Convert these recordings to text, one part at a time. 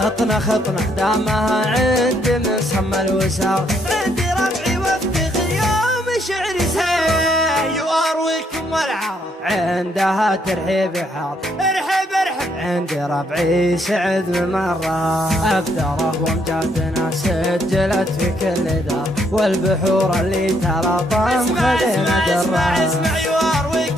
خطنا خطنا دامها عندي مسمى الوسار عندي ربعي وافتخر يوم شعري سيء وارويكم والعرب عندها ترحيب حار. ارحب ارحب. عندي ربعي سعد بمرة أبدره وامجادنا سجلت في كل دار. والبحور اللي تلاطم خدينا درة اسمع اسمع يوارويكم والعرب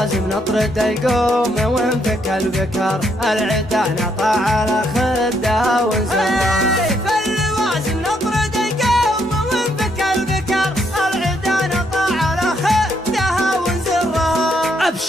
فاللوازم نطرد يقوم وانفك البكر العدا نطع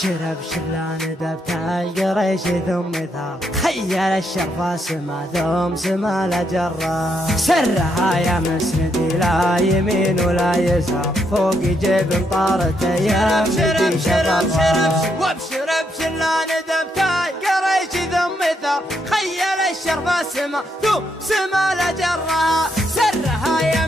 ابشر لا ندبت القريش ثم ثار. خيل الشرفة سما ثم سما لجرة سرها يا مسندي لا يمين ولا يسار. فوق جيب طارت يا ابشر ابشر ابشر وابشر ابشر لا ندبت القريش ثم ثار. خيل الشرفة سما ثم سما لجرة سرها يا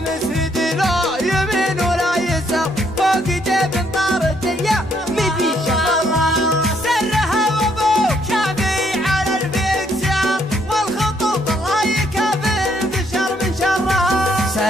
مسندي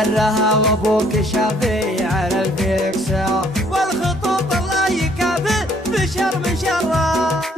سرها وابوك شافي على البكسار والخطوط الله يكافئ بشر من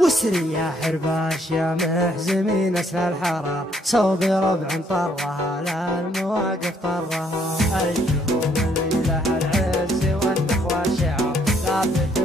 وسري يا حرباش يا محزمين اسل الحرار صوب ربع طرها لا المواقف طرها. الجهوم اللي لها العز والنخوة شعار ثابت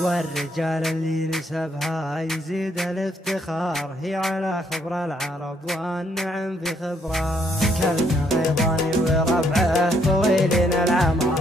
والرجال اللي نسبها يزيد الافتخار. هي على خبر العرب والنعم في خبرة. كلنا غيضاني وربعة طويلين العمر.